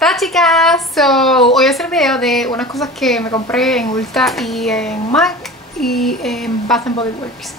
Hola chicas, so, hoy voy a hacer video de unas cosas que me compré en Ulta y en MAC y en Bath Body Works.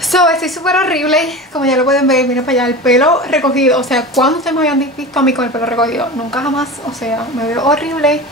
So, estoy súper horrible, como ya lo pueden ver, miren para allá, el pelo recogido, o sea, ¿cuándo ustedes me habían visto a mí con el pelo recogido? Nunca jamás, o sea, me veo horrible.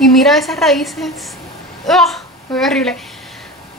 Y mira esas raíces, ¡oh! me veo horrible.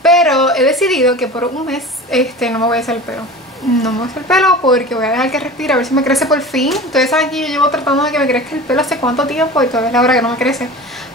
Pero he decidido que por un mes este, no me voy a hacer el pelo no me voy a hacer el pelo porque voy a dejar que respire a ver si me crece por fin. Ustedes saben que yo llevo tratando de que me crezca el pelo hace cuánto tiempo y todavía es la hora que no me crece.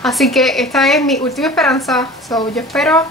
Así que esta es mi última esperanza. So, yo espero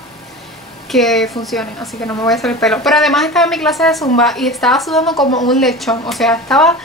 que funcione, así que no me voy a hacer el pelo. Pero además estaba en mi clase de zumba y estaba sudando como un lechón. O sea, estaba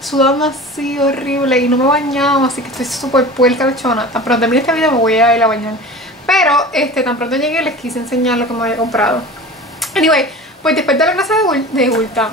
sudando así horrible y no me bañaba, así que estoy súper puerca lechona. Tan pronto termine este video me voy a ir a bañar. Pero este, tan pronto llegué les quise enseñar lo que me había comprado. Anyway, pues después de la clase de, Ulta,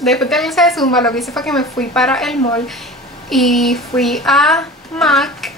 después de la clase de Zumba, lo que hice fue que me fui para el mall y fui a MAC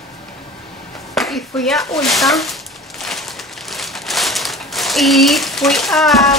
y fui a Ulta y fui a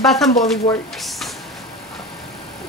Bath Body Works.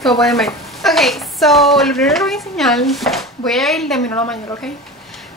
Como pueden ver. Ok, so lo primero que voy a enseñar, voy a ir de menor a mayor, ok.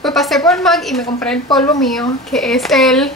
Pues pasé por MAC y me compré el polvo mío, que es el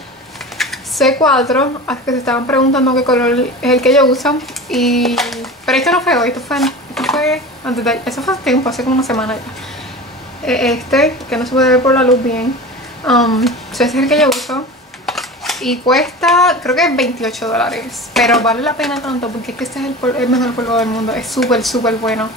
C4, así que se estaban preguntando qué color es el que yo uso. Y... Pero esto no fue hoy, esto fue, esto fue antes de... Eso fue hace tiempo, hace como una semana ya. E, este, que no se puede ver por la luz bien. Um, ese es el que yo uso. Y cuesta, creo que es 28 dólares. Pero vale la pena tanto porque es que este es el, el mejor polvo del mundo. Es súper, súper bueno.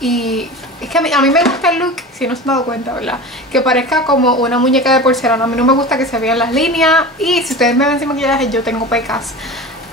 Y es que a mí, a mí me gusta el look, si no se han dado cuenta, ¿verdad? Que parezca como una muñeca de porcelana. A mí no me gusta que se vean las líneas. Y si ustedes me ven sin maquillaje, yo tengo pecas.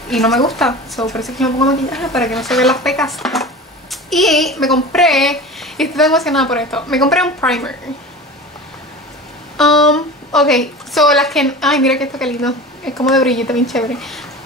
Y no me gusta. So, por eso es que me pongo maquillaje, para que no se vean las pecas. Y me compré, y estoy emocionada por esto, me compré un primer. Um, ok, so las que... Ay, mira que esto qué lindo. Es como de brillito, bien chévere.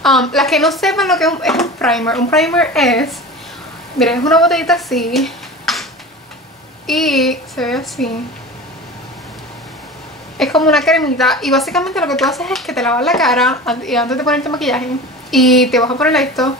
Um, las que no sepan lo que es un primer. Un primer es... Miren, es una botellita así y se ve así. Es como una cremita y básicamente lo que tú haces es que te lavas la cara y antes de ponerte maquillaje y te vas a poner esto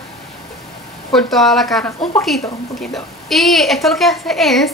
por toda la cara, un poquito, un poquito. Y esto lo que hace es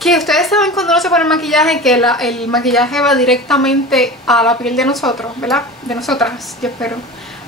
que ustedes saben cuando uno se pone maquillaje que el maquillaje va directamente a la piel de nosotros, ¿verdad? De nosotras, yo espero.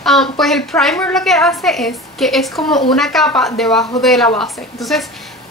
Um, pues el primer lo que hace es que es como una capa debajo de la base. Entonces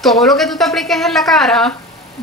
todo lo que tú te apliques en la cara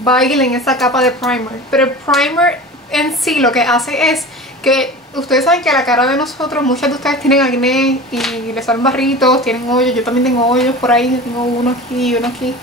va a ir en esa capa de primer. Pero el primer en sí lo que hace es que ustedes saben que la cara de nosotros, muchas de ustedes tienen acné y les salen barritos, tienen hoyos, yo también tengo hoyos por ahí, tengo uno aquí y uno aquí.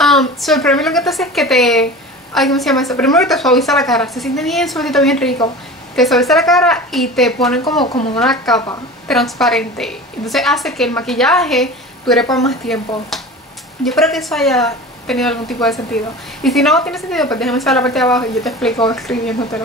Um, so el primer lo que te hace es que te... Ay, ¿cómo se llama eso? Primero te suaviza la cara, se siente bien suavecito, bien rico. Te suaviza la cara y te pone como, como una capa transparente. Entonces hace que el maquillaje dure por más tiempo. Yo espero que eso haya tenido algún tipo de sentido. Y si no tiene sentido, pues déjame saber la parte de abajo y yo te explico escribiéndotelo.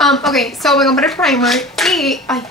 Um, ok, so me compré el primer y... Ay,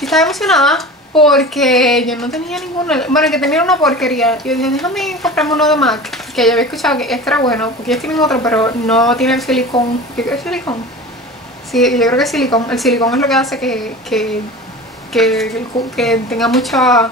estaba emocionada porque yo no tenía ninguno. Bueno, que tenía una porquería. Yo dije, déjame comprarme uno de MAC. Que yo había escuchado que este era bueno, porque ellos tienen otro, pero no tiene el silicón. ¿Qué es silicón? Sí, yo creo que es silicón. El silicón es lo que hace que, que, que, que tenga mucha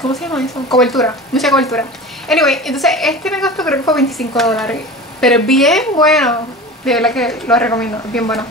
¿Cómo se llama eso? Cobertura, mucha cobertura. Anyway, entonces este me costó creo que fue 25 dólares. Pero es bien bueno. De verdad que lo recomiendo, es bien bueno.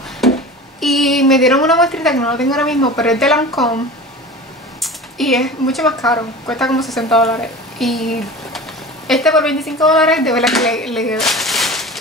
Y me dieron una muestrita que no lo tengo ahora mismo, pero es de Lancome. Y es mucho más caro, cuesta como 60 dólares. Y este por 25 dólares de verdad que le,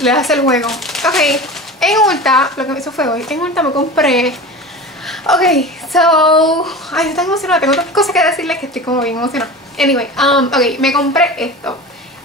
le, hace el juego. Ok, en Ulta, lo que me hizo fue hoy, en Ulta me compré Ok, so... Ay, estoy emocionada. Tengo otras cosas que decirles que estoy como bien emocionada. Anyway, um, ok, me compré esto.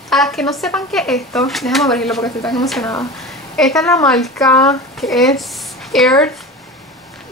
A las que no sepan qué es esto, déjame abrirlo porque estoy tan emocionada. Esta es la marca que es Earth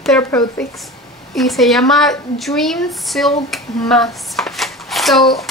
Therapeutics y se llama Dream Silk Mask. So,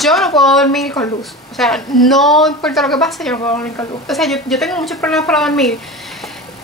yo no puedo dormir con luz. O sea, no importa lo que pase, yo no puedo dormir con luz. O sea, yo, yo tengo muchos problemas para dormir.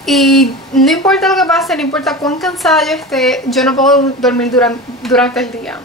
Y no importa lo que pase, no importa cuán cansada yo esté, yo no puedo dormir durante, durante el día.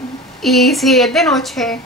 Y si es de noche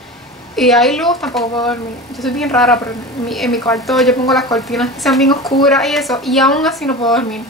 y hay luz, tampoco puedo dormir. Yo soy bien rara, pero en mi, cuarto yo pongo las cortinas que sean bien oscuras y eso, y aún así no puedo dormir.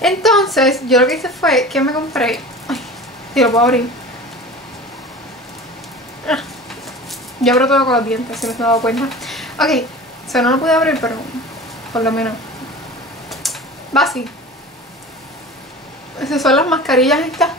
Entonces, yo lo que hice fue que me compré... Ay, si lo puedo abrir. Ah, yo abro todo con los dientes, si se han dado cuenta. Ok, O sea, no lo pude abrir, pero por lo menos. Va. Esas son las mascarillas estas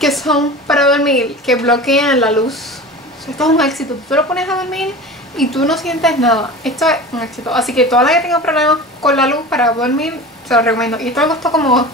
que son para dormir, que bloquean la luz. Esto es un éxito. Tú lo pones a dormir y tú no sientes nada. Esto es un éxito. Así que todas las que tengan problemas con la luz para dormir, se lo recomiendo. Y esto me costó como,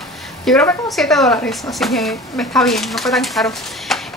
yo creo que como 7 dólares. Así que me está bien, no fue tan caro.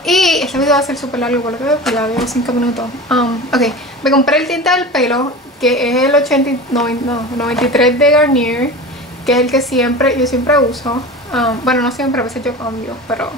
Y este video va a ser súper largo, por lo que veo, ya veo 5 minutos. Um, ok, me compré el tinte del pelo, que es el 80, no, 93 de Garnier, que es el que siempre, yo siempre uso. Um, bueno, no siempre, a veces yo cambio, pero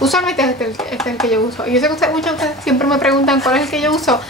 usualmente este, este, es el que yo uso. Y yo sé que ustedes, muchos de ustedes siempre me preguntan cuál es el que yo uso.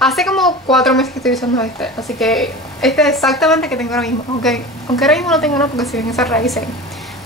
Hace como 4 meses que estoy usando este, así que este es exactamente el que tengo ahora mismo. Aunque, aunque ahora mismo no tengo uno porque si ven esas raíces.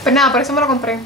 Pues nada, por eso me lo compré.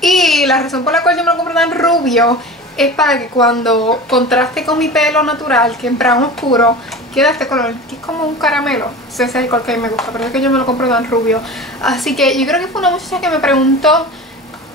Y la razón por la cual yo me lo compré tan rubio es para que cuando contraste con mi pelo natural, que es brown oscuro, queda este color, que es como un caramelo. Ese es el color que a mí me gusta, pero es que yo me lo compro tan rubio. Así que yo creo que fue una muchacha que me preguntó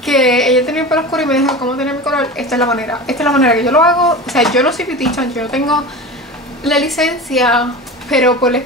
que ella tenía el pelo oscuro y me dijo cómo tener mi color. Esta es la manera. Esta es la manera que yo lo hago. O sea, yo no soy beautician, yo no tengo la licencia, pero por, la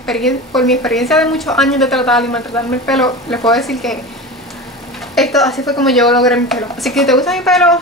por mi experiencia de muchos años de tratar y maltratarme el pelo, les puedo decir que esto así fue como yo logré mi pelo. Así que si te gusta mi pelo,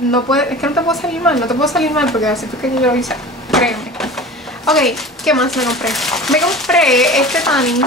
no puede, es que no te puedo salir mal, no te puedo salir mal porque así fue que yo lo hice, créeme. Ok, ¿qué más me compré? Me compré este tanning,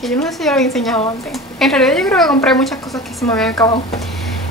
que yo no sé si yo lo había enseñado antes. En realidad yo creo que compré muchas cosas que se me habían acabado.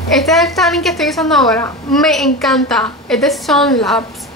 Este es el tanning que estoy usando ahora. Me encanta. Es de Sun Labs.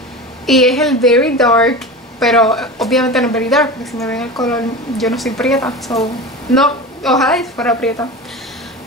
Y es el Very Dark. Pero obviamente no es Very Dark. Porque si me ven el color, yo no soy prieta. So, no, ojalá fuera prieta.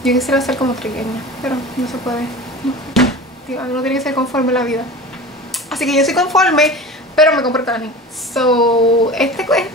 Yo quisiera ser como trigueña, pero no se puede. No. Uno tiene que ser conforme la vida. Así que yo soy conforme, pero me compro tanning. So, este es,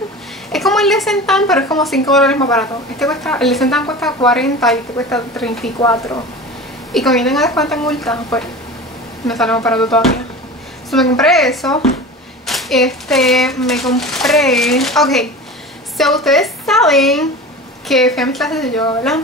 es como el de Sentan, pero es como 5 dólares más barato. Este cuesta, el de Sentan cuesta 40 y este cuesta 34. Y como yo tengo descuento en Ulta, pues me sale más barato todavía. So, me compré eso. Este, me compré... Ok, so ustedes saben que fui a mis clases de yoga, ¿verdad?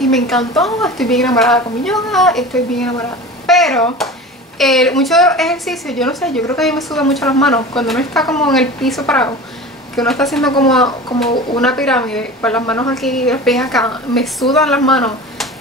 y me encantó, estoy bien enamorada con mi yoga, estoy bien enamorada. Pero eh, muchos ejercicios, yo no sé, yo creo que a mí me sudan mucho las manos cuando uno está como en el piso parado, que uno está haciendo como, como una pirámide, con las manos aquí y los pies acá, me sudan las manos.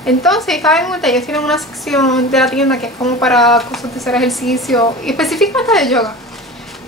Entonces, estaba en cuenta, ellos tienen una sección de la tienda que es como para cosas de hacer ejercicio, y específicamente de yoga.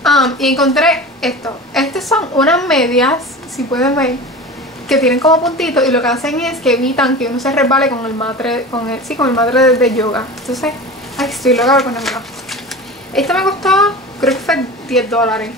Um, y encontré esto. Estas son unas medias, si pueden ver que tienen como puntitos y lo que hacen es que evitan que uno se resbale con el madre, con el, sí, con el madre de, yoga. Entonces, ay, estoy loca por ponerlo. Este me costó, creo que fue 10 dólares.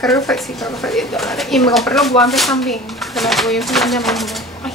Creo que fue, sí, creo que fue 10 dólares. Y me compré los guantes también, que los voy a enseñar ya mismo. Ay.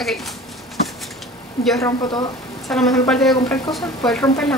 Ok. Yo rompo todo. O sea, la mejor parte de comprar cosas, poder romperla.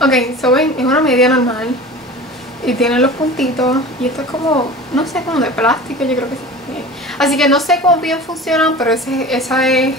Ok, so ven, es una media normal y tiene los puntitos y esto es como, no sé, como de plástico, yo creo que sí. Así que no sé cómo bien funcionan, pero ese, esa es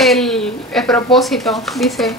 el, propósito, dice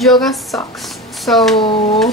Yoga Socks. So,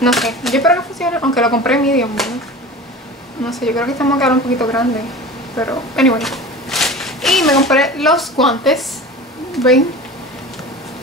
no sé, yo espero que funcione, aunque lo compré medium, ¿no? no sé, yo creo que estamos quedando un poquito grande, pero anyway. Y me compré los guantes, ven,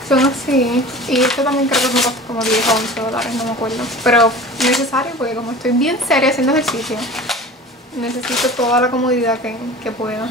son así. Y esto también creo que me costó como 10 o 11 dólares, no me acuerdo. Pero necesario porque como estoy bien seria haciendo ejercicio, necesito toda la comodidad que, que pueda.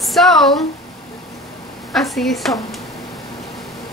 So, así son.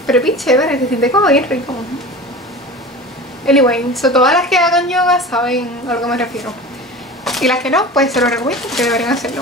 Pero bien chévere, se siente como bien rico. Anyway, so todas las que hagan yoga saben a lo que me refiero. Y las que no, pues se lo recomiendo porque deberían hacerlo.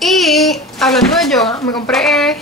Y hablando de yoga, me compré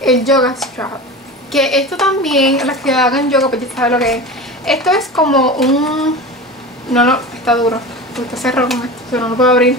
el yoga strap que esto también, las que hagan yoga pues ya saben lo que es esto es como un no, no, está duro está cerrado con esto, no lo puedo abrir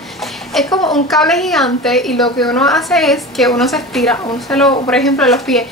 es como un cable gigante y lo que uno hace es que uno se estira uno se lo, por ejemplo los pies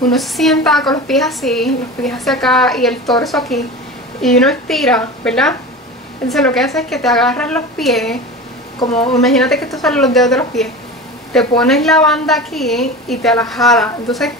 uno se sienta con los pies así los pies hacia acá y el torso aquí y uno estira, ¿verdad? entonces lo que hace es que te agarras los pies como imagínate que estos son los dedos de los pies te pones la banda aquí y te la. Entonces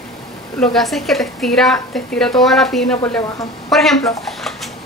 lo que hace es que te estira, te estira toda la pierna por debajo. Por ejemplo,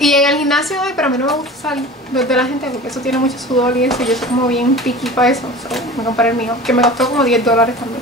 y en el gimnasio hoy, pero a mí no me gusta salir de la gente porque eso tiene mucho sudor y eso. Yo soy como bien piqui para eso. me compré el mío, que me costó como 10 dólares también.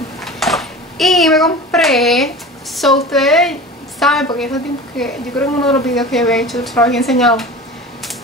Y me compré, so ustedes saben, porque hace tiempo que yo creo que en uno de los videos que había hecho se los había enseñado.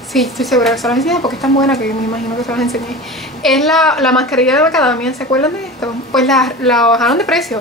Sí, estoy segura que se los enseñado porque es tan buena que me imagino que se los enseñé. Es la, la mascarilla de macadamia, ¿se acuerdan de esto? Pues la, la bajaron de precio.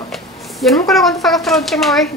Yo no me acuerdo cuánto fue costó la última vez.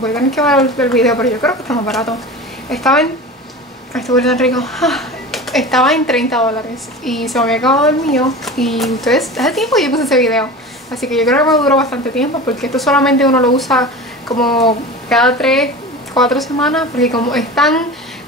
Voy a tener que ver el video, pero yo creo que está más barato. Estaba en. Huele tan rico. Estaba en 30 dólares y se me había acabado el mío. Y ustedes, hace tiempo yo puse ese video. Así que yo creo que me duró bastante tiempo porque esto solamente uno lo usa como cada 3, 4 semanas. Porque como es tan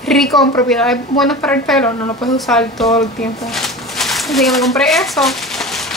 rico en propiedades buenas para el pelo, no lo puedes usar todo el tiempo. Así que me compré eso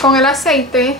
con el aceite.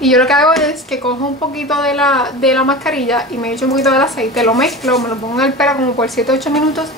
Y yo lo que hago es que cojo un poquito de la, de la mascarilla y me echo un poquito del aceite, lo mezclo, me lo pongo en el pelo como por 7-8 minutos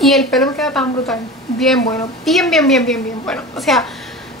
y el pelo me queda tan brutal. Bien bueno, bien, bien, bien, bien, bien bueno. O sea,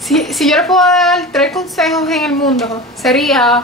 si, yo le puedo dar tres consejos en el mundo, sería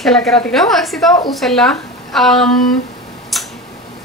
que la queratina es un éxito, úsenla.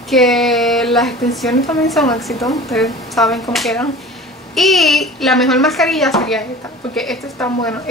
que las extensiones también son un éxito, ustedes saben cómo quedan. Y la mejor mascarilla sería esta, porque esta es tan bueno,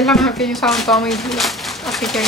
es la mejor que yo he usado en toda mi vida. Así que...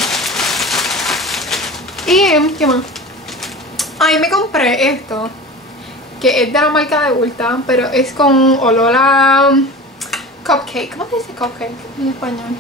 Y, ¿qué más? Ahí me compré esto, que es de la marca de Ulta, pero es con olor a cupcake. ¿Cómo se dice cupcake en español?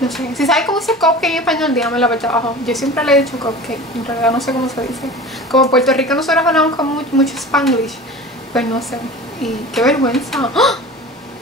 No sé. Si sabes cómo dice cupcake en español, dígame la parte abajo. Yo siempre le he dicho cupcake. En realidad no sé cómo se dice. Como en Puerto Rico nosotros hablamos con mucho, spanglish. Pues no sé. Y qué vergüenza. ¡Ah!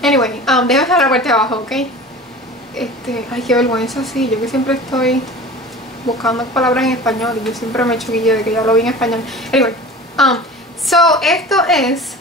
Anyway, um, estar la parte de abajo, ¿ok? Este, ay, qué vergüenza, sí. Yo que siempre estoy buscando palabras en español y yo siempre me echo de que ya lo vi en español. Anyway, um, so esto es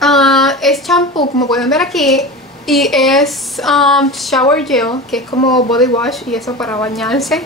Ah, es champú, como pueden ver aquí. Y es um, shower gel, que es como body wash y eso para bañarse.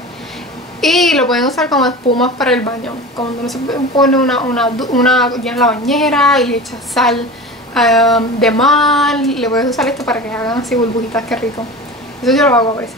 Y lo pueden usar como espumas para el baño. Cuando uno se pone una, una, una en la bañera y le echa sal um, de mar. Le puedes usar esto para que hagan así burbujitas, que rico. Eso yo lo hago a veces.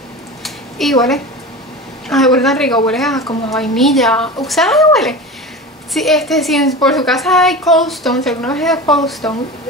Y huele. Ay, huele tan rico, huele como a vainilla. ¿Ustedes huele? Si, este, si por su casa hay Cold si alguna vez hay Cold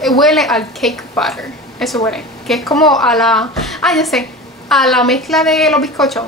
eh, huele al cake butter. Eso huele. Que es como a la... Ah, ya sé. A la mezcla de los bizcochos.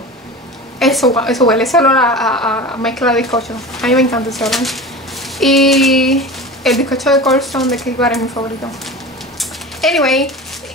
Eso, eso huele. Eso olor a, a, mezcla de bizcochos. A mí me encanta ese olor. Y el bizcocho de Cold Stone de cake butter es mi favorito. Anyway.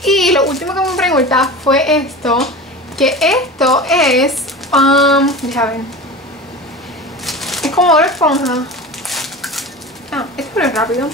Y lo último que me pregunta fue esto. Que esto es... Um, ya ven. Es como una esponja. Ah, esto es rápido.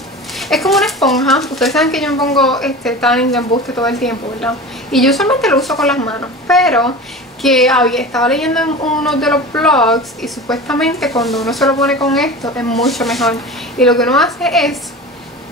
Es como una esponja. Ustedes saben que yo me pongo este tanning de embuste todo el tiempo, ¿verdad? Y yo usualmente lo uso con las manos. Pero que había, estaba leyendo en uno de los blogs y supuestamente cuando uno se lo pone con esto es mucho mejor. Y lo que uno hace es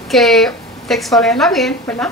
que te exfolias la piel, ¿verdad?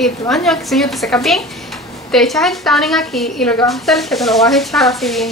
Y te bañas, sé yo, te secas bien. Te echas el tanning aquí y lo que vas a hacer es que te lo vas a echar así bien.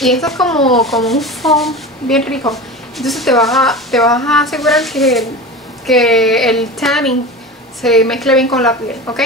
Y esto es como, como un foam bien rico. Entonces te vas a, te vas a asegurar que, que el tanning se mezcle bien con la piel, ¿ok?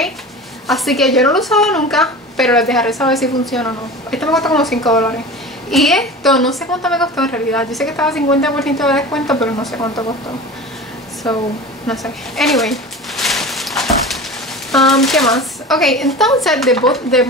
Así que yo no lo he usado nunca, pero les dejaré saber si funciona o no. Esto me costó como 5 dólares. Y esto, no sé cuánto me costó en realidad. Yo sé que estaba 50% de descuento, pero no sé cuánto costó. So, no sé. Anyway. Um, ¿Qué más? Ok, entonces de, de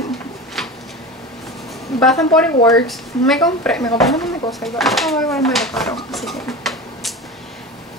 Bath and Body Works me compré, me compré un montón de cosas, igual medio caro, así que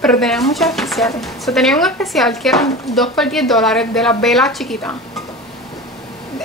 pero tenían muchos especiales. O sea, tenían un especial que eran 2 por 10 dólares de las velas chiquitas.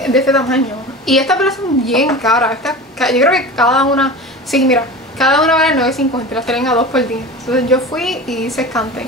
De, este tamaño. Y estas velas son bien caras. yo creo que cada una... Sí, mira. Cada una vale 9.50 las tienen a 2 por 10. Entonces yo fui y hice escante.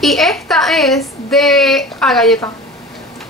Y esta es de... a galleta.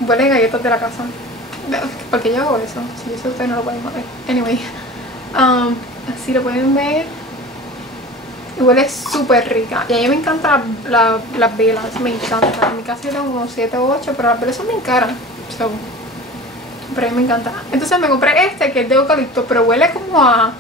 Huele galletas de la casa. ¿Por qué yo hago eso? Si eso ustedes no lo pueden ver. Anyway. Um, así lo pueden ver. Huele súper rica. Y a mí me encantan las velas. Me encanta. En mi casa tengo unos 7 o 8, pero las velas son bien caras. So, pero a mí me encanta. Entonces me compré este que es de eucalipto, pero huele como a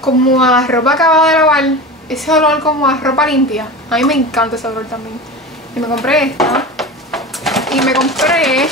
como a ropa acabada de lavar. Ese olor como a ropa limpia. A mí me encanta ese olor también. Y me compré esta. Y me compré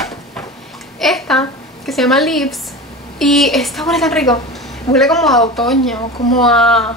esta que se llama Lips y esta huele tan rico huele como a otoño como a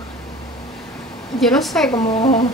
yo no sé como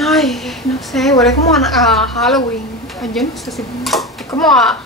ay no sé huele como a, Halloween yo no sé si es como a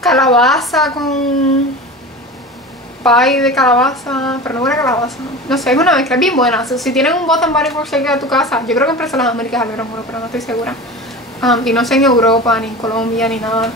calabaza con pie de calabaza, pero no una calabaza. No sé, es una mezcla bien buena. si tienen un Bottom Body Works cerca de tu casa, yo creo que en Las Américas abrieron uno, pero no estoy segura. Y no sé en Europa, ni en Colombia, ni nada.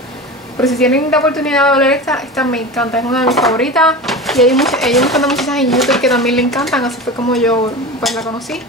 Pero si tienen la oportunidad de ver esta, esta me encanta, es una de mis favoritas. Y hay muchas, ella me muchas en YouTube que también le encantan, así fue como yo pues la conocí.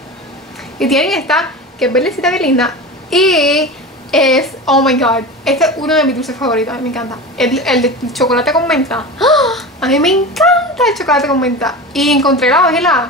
Y tienen esta, que es verdecita bien linda. Y es, oh my god, este es uno de mis dulces favoritos, me encanta. El, el de chocolate con menta. ¡Ah! A mí me encanta el chocolate con menta. Y encontré la la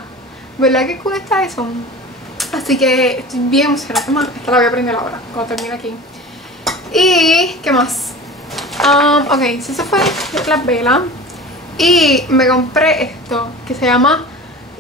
¿Verdad que cool está eso? Así que estoy bien emocionada. esta la voy a prender ahora, cuando termine aquí. Y, ¿qué más? Um, ok, eso fue la vela. Y me compré esto, que se llama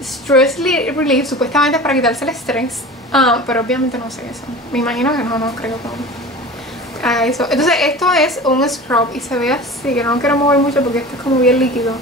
Stress Relief, supuestamente es para quitarse el estrés. Ah, pero obviamente no sé eso. Me imagino que no, no creo que haga eso. Entonces esto es un scrub y se ve así, que no quiero mover mucho porque esto es como bien líquido.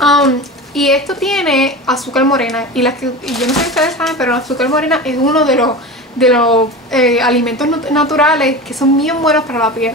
Um, y esto tiene azúcar morena. Y, las que, yo no sé si ustedes saben, pero el azúcar morena es uno de los, de los eh, alimentos naturales que son bien buenos para la piel.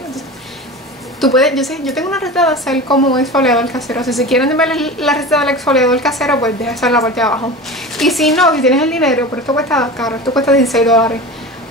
Tú puedes, yo sé, yo tengo una receta de hacer como un exfoliador casero. si quieren ver la receta del exfoliador casero, pues deja en la parte de abajo. Y si no, si tienes el dinero, pero esto cuesta caro, esto cuesta 16 dólares.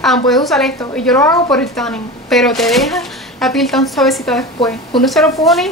Ah, puedes usar esto. Y yo lo hago por el tanning. Pero te deja la piel tan suavecita después. Uno se lo pone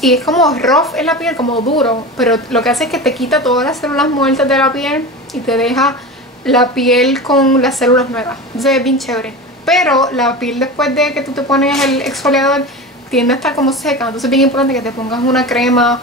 y es como rough en la piel, como duro. Pero lo que hace es que te quita todas las células muertas de la piel y te deja la piel con las células nuevas. Entonces es bien chévere pero la piel después de que tú te pones el exfoliador tiende a estar como seca, entonces es bien importante que te pongas una crema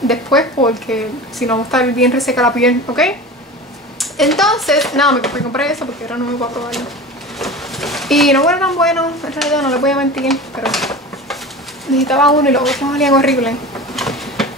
después porque si no va a estar bien reseca la piel, ¿ok? Entonces, nada, me, compré eso porque ahora no me voy a probarlo. Y no era tan bueno, en realidad no les voy a mentir, pero necesitaba uno y los otros valían horrible.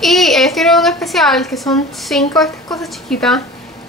Y ellos tienen un especial que son 5 de estas cosas chiquitas,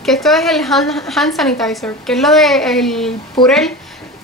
que esto es el hand, sanitizer, que es lo de el purel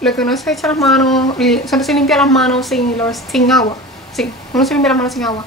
lo que uno se echa las manos, siempre se limpia las manos sin, sin agua. Sí, uno se limpia las manos sin agua.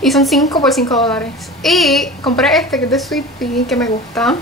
Y son 5 por 5 dólares. Y compré este que es de Sweet Pea, que me gusta.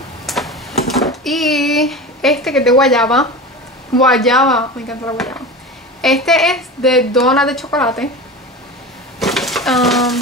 Y este que es de guayaba. Guayaba, me encanta la guayaba. Este es de dona de chocolate. Um,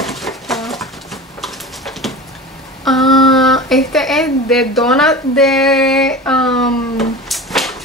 uh, este es de dona de um,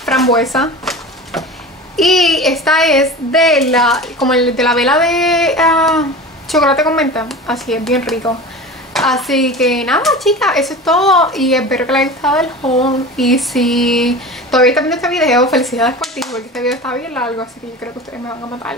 frambuesa. Y esta es de la, como el de la vela de ah, chocolate con menta. Así es, bien rico. Así que nada chicas, eso es todo y espero que les haya gustado el haul y si todavía están viendo este video, felicidades por ti porque este video está bien largo, así que yo creo que ustedes me van a matar.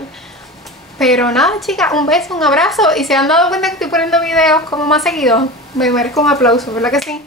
Pero nada chicas, un beso, un abrazo y si han dado cuenta que estoy poniendo videos como más seguidos, me merezco un aplauso, ¿verdad que sí?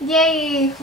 Yay!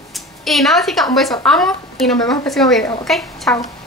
Y nada chicas, un beso, amo y nos vemos en el próximo video, ¿ok? Chao.